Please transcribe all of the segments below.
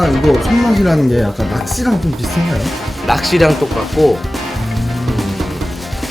약간 이거 손맛이라는 게 약간 낚시랑 좀 비슷한가요? 낚시랑 똑같고 음,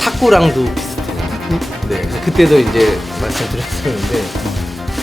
탁구랑도 비슷해요. 네, 그래서 그때도 이제 말씀드렸었는데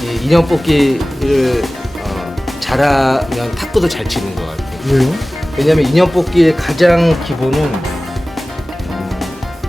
이 인형 뽑기를 어, 잘하면 탁구도 잘 치는 것 같아요. 왜요? 왜냐면 인형 뽑기의 가장 기본은 음,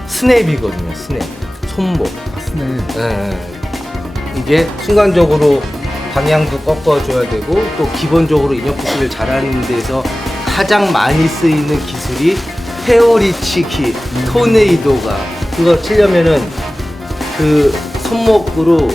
스냅이거든요. 스냅, 손목. 아, 스네. 예, 이게 순간적으로 방향도 꺾어줘야 되고 또 기본적으로 인형 뽑기를 잘하는 데서 가장 많이 쓰이는 기술이 페어리치기, 토네이도가 그거 치려면은 그 손목으로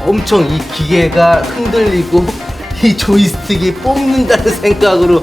엄청 이 기계가 흔들리고 이 조이스틱이 뽑는다는 생각으로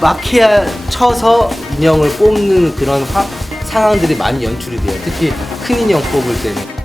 막 해야 쳐서 인형을 뽑는 그런 화- 상황들이 많이 연출이 돼요. 특히 큰 인형 뽑을 때는.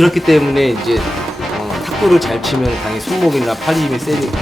그렇기 때문에 이제 어, 탁구를 잘 치면 당연히 손목이나 팔 힘이 세니까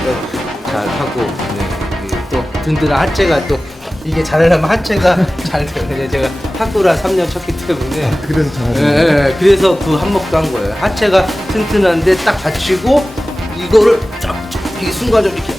잘 하고 네. 그리고 또 든든한 하체가 또 이게 잘하려면 하체가 잘. 왜냐면 제가 탁구를 한 3년 쳤기 때문에 그래서 예, 잘하시는 예, 예. 그래서 그 한몫도 한 거예요. 하체가 튼튼한데 딱 받치고 이거를 쫙쫙 이게 순간적으로 이렇게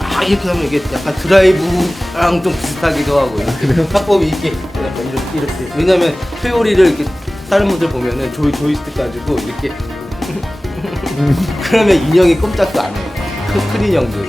아 이렇게 하면 이게 약간 드라이브랑 좀 비슷하기도 하고 이렇게 탁법이 이렇게 약간 이렇게 이렇게 왜냐면 회오리를 이렇게 다른 분들 보면은 조이 조이스틱 가지고 이렇게 그러면 인형이 꼼짝도 안 해요. 큰, 큰 인형들.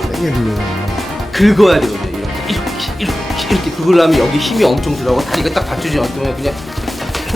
긁어야 되거든요. 이렇게 이렇게 이렇게 이렇게 그걸 하면 여기 힘이 엄청 들어가고 다리가 딱 받쳐지지 않으면 그냥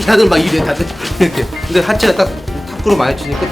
다들 막 이래 다들 이렇게. 근데 하체가 딱 탁구로 많이 치니까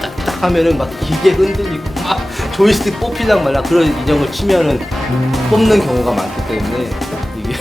딱딱 하면은 막 기계 흔들리고 막 조이스틱 뽑히랑 말라 그런 인형을 치면은 뽑는 경우가 많기 때문에 이게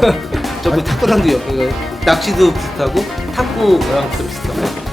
저그 탁구랑도 엮- 낚시도 비슷하고 탁구랑 또 비슷하고